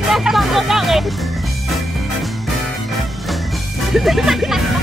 Let's not go that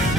way.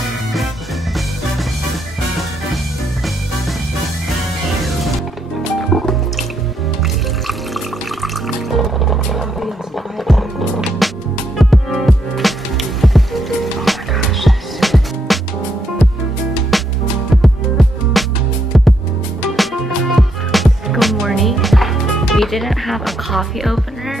Have a coffee opener,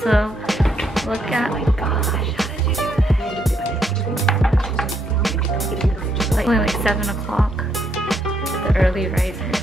so look at my gosh. How did you do that? Like only like seven o'clock. The early risers.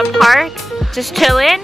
Now we're at a park, just chilling.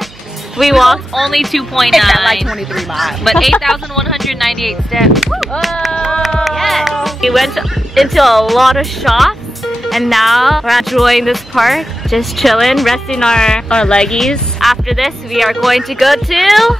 We walked only 2.9, like 23 miles. but 8,198 steps. Oh, Yes. We went into a lot of shops and now we're enjoying this park, just chilling, resting our, our leggies. After this, we are going to go to...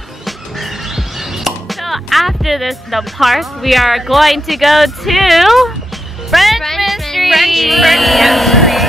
So after this, the park, we are going to go to... Frenchmen Street!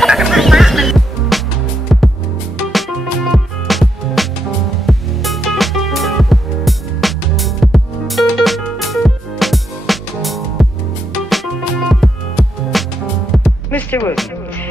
Mr. Wu,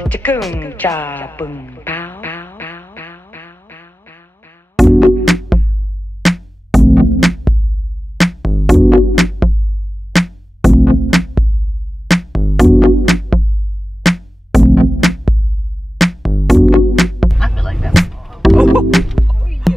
Chakung Cha Boom Pow.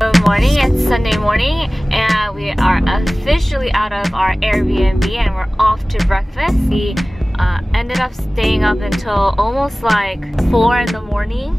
Good morning, it's Sunday morning and we are officially out of our Airbnb and we're off to breakfast. We uh, ended up staying up until almost like 4 in the morning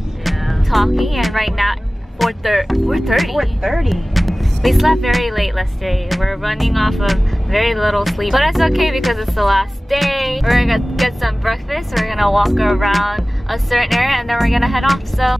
talking and right now 4.30. 4.30. 430. We slept very late yesterday. We're running off of very little sleep. But it's okay because it's the last day. We're gonna get some breakfast. We're gonna walk around a certain area and then we're gonna head off. So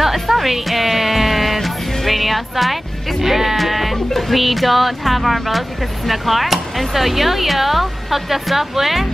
no, it's not raining. It's raining outside, and we don't have our umbrellas because it's in the car. And so Yo-Yo hooked us up with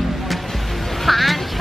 ponchos.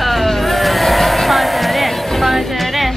Poncho it in, poncho it in.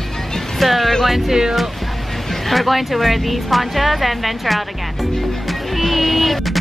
So we're going to we're going to wear these ponchos and venture out again. Whee!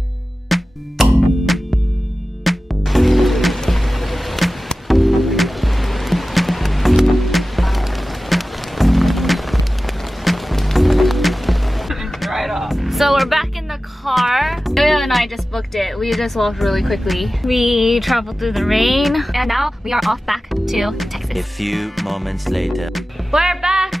So we're back in the car. Yo-Yo and I just booked it. We just walked really quickly. We traveled through the rain. And now we are off back to Texas. A few moments later. We're back